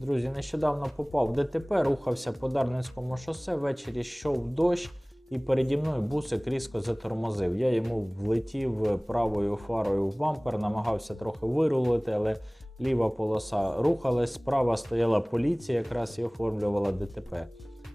Друзі, нещодавно попав в ДТП, рухався по Дарницькому шосе, ввечері йшов дощ, і переді мною бусик різко затормозив. Я йому влетів правою фарою в бампер, намагався трохи вирулити, але ліва полоса рухалась, справа стояла поліція, якраз і оформлювала ДТП.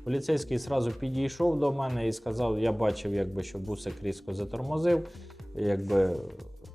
Поліцейський зразу підійшов до мене і сказав: я бачив, якби, що бусик різко затормозив. Якби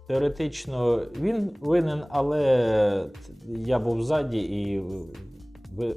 теоретично він винен, але я був ззаді і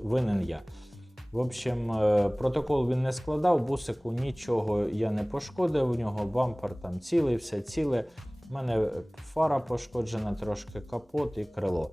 винен я. В общем, е, протокол він не складав, бусику нічого я не пошкодив, у нього бампер там цілий, все ціле. У мене фара пошкоджена, трошки капот і крило.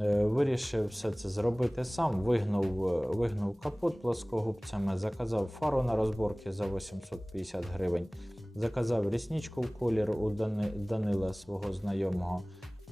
Е, Вирішив все це зробити сам, вигнув, е, вигнув капот плоскогубцями, заказав фару на розборки за 850 гривень, заказав рісничку в колір у Дани- Данила свого знайомого.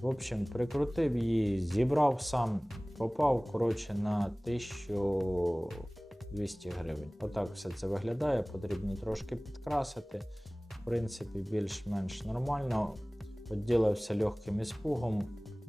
В общем, прикрутив її, зібрав сам, попав коротше, на 1200 гривень. Отак все це виглядає, потрібно трошки підкрасити. В принципі, більш-менш нормально. Поділився легким іспугом.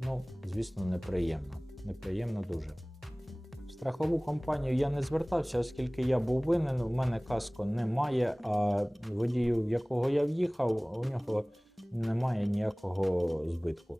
Ну, звісно, неприємно. Неприємно дуже. В страхову компанію я не звертався, оскільки я був винен, у мене каско немає, а водію, в якого я в'їхав, у нього немає ніякого збитку.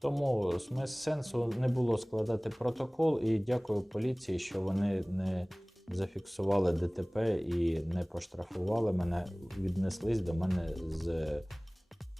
Тому сенсу не було складати протокол, і дякую поліції, що вони не зафіксували ДТП і не поштрафували мене, віднеслись до мене з,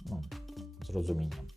ну, з розумінням.